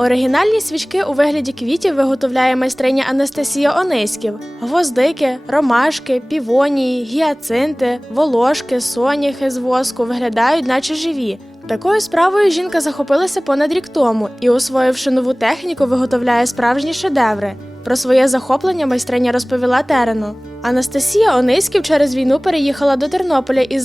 Оригінальні свічки у вигляді квітів виготовляє майстриня Анастасія Ониськів. Гвоздики, ромашки, півонії, гіацинти, волошки, соняхи з воску виглядають наче живі. Такою справою жінка захопилася понад рік тому і, освоївши нову техніку, виготовляє справжні шедеври. Про своє захоплення майстриня розповіла Терену. Анастасія Ониськів через війну переїхала до Тернополя із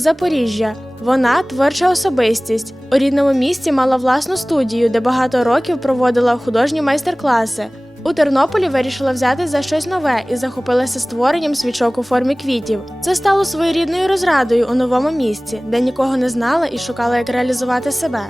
Запоріжжя. Вона творча особистість. У рідному місті мала власну студію, де багато років проводила художні майстер-класи. У Тернополі вирішила взяти за щось нове і захопилася створенням свічок у формі квітів. Це стало своєрідною розрадою у новому місці, де нікого не знала і шукала, як реалізувати себе.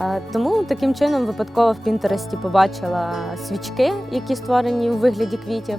Е, Тому таким чином випадково в Пінтересті побачила свічки, які створені у вигляді квітів.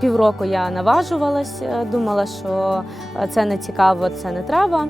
Півроку я наважувалась, е, думала, що е, це не цікаво, це не треба.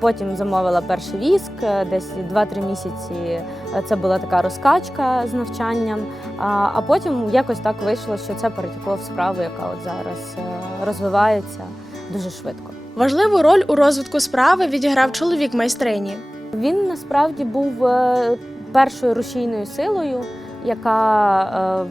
Потім замовила перший віск, десь 2-3 місяці це була така розкачка з навчанням. А потім якось так вийшло, що це перетекло в справу, яка от зараз розвивається дуже швидко. Важливу роль у розвитку справи відіграв чоловік майстрині. Він насправді був е, першою рушійною силою, яка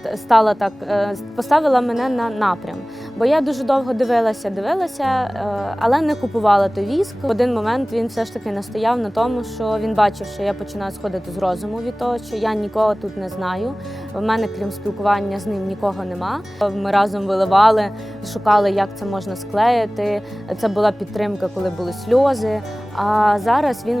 е, стала так, е, поставила мене на напрям. Бо я дуже довго дивилася, дивилася, е, але не купувала той віск. В один момент він все ж таки настояв на тому, що він бачив, що я починаю сходити з розуму від того, що я нікого тут не знаю. В мене, крім спілкування з ним, нікого нема. Ми разом виливали, шукали, як це можна склеїти. Це була підтримка, коли були сльози. А зараз він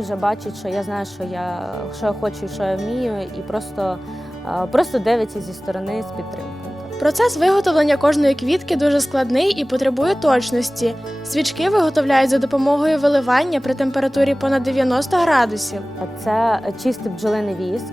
вже бачить, що я знаю, що я що я хочу, що я вмію, і просто, е, просто дивиться зі сторони з підтримкою. Процес виготовлення кожної квітки дуже складний і потребує точності. Свічки виготовляють за допомогою виливання при температурі понад 90 градусів. Це чистий бджолиний віск.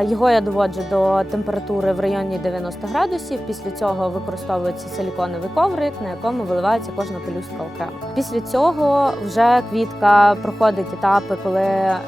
Е, Його я доводжу до температури в районі 90 градусів. Після цього використовується силіконовий коврик, на якому виливається кожна пелюстка окремо. Після цього вже квітка проходить етапи, коли е,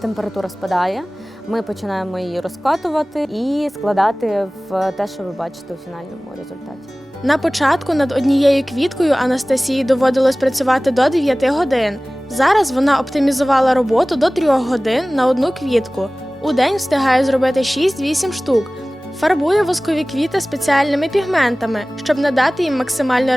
температура спадає. Ми починаємо її розкатувати і складати в те, що ви бачите у фінальному результаті. На початку над однією квіткою Анастасії доводилось працювати до 9 годин. Зараз вона оптимізувала роботу до 3 годин на одну квітку. У день встигає зробити 6-8 штук. Фарбує воскові квіти спеціальними пігментами, щоб надати їм максимально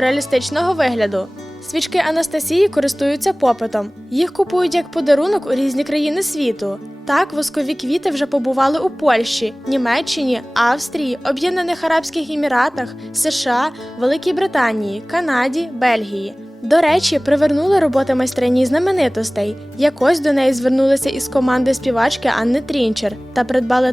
реалістичного вигляду. Свічки Анастасії користуються попитом. Їх купують як подарунок у різні країни світу. Так, воскові квіти вже побували у Польщі, Німеччині, Австрії, Об'єднаних Арабських Еміратах, США, Великій Британії, Канаді, Бельгії. До речі, привернули роботи майстрині знаменитостей. Якось до неї звернулися із команди співачки Анни Трінчер та придбали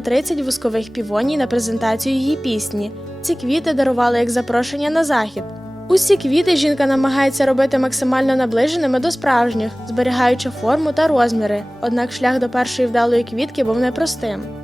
30 воскових півоній на презентацію її пісні. Ці квіти дарували як запрошення на захід. Усі квіти жінка намагається робити максимально наближеними до справжніх, зберігаючи форму та розміри. Однак шлях до першої вдалої квітки був непростим.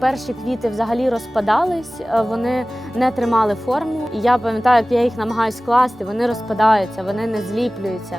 Перші квіти взагалі розпадались, вони не тримали форму. І я пам'ятаю, як я їх намагаюся скласти, вони розпадаються, вони не зліплюються.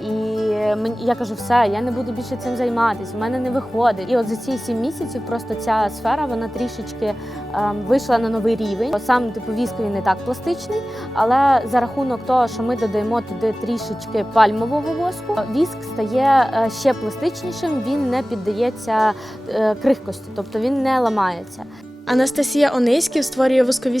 І я кажу, все, я не буду більше цим займатися, в мене не виходить. І от за ці сім місяців просто ця сфера вона трішечки ем, вийшла на новий рівень. Сам типу віск він не так пластичний, але за рахунок того, що ми додаємо туди трішечки пальмового воску, віск стає е, ще пластичнішим, він не піддається е, крихкості, тобто він не ламається. Анастасія Ониськів створює воскові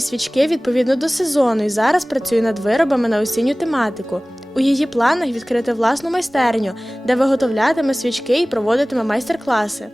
свічки відповідно до сезону і зараз працює над виробами на осінню тематику. У її планах відкрити власну майстерню, де виготовлятиме свічки і проводитиме майстер-класи.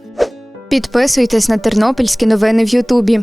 Підписуйтесь на тернопільські новини в Ютубі.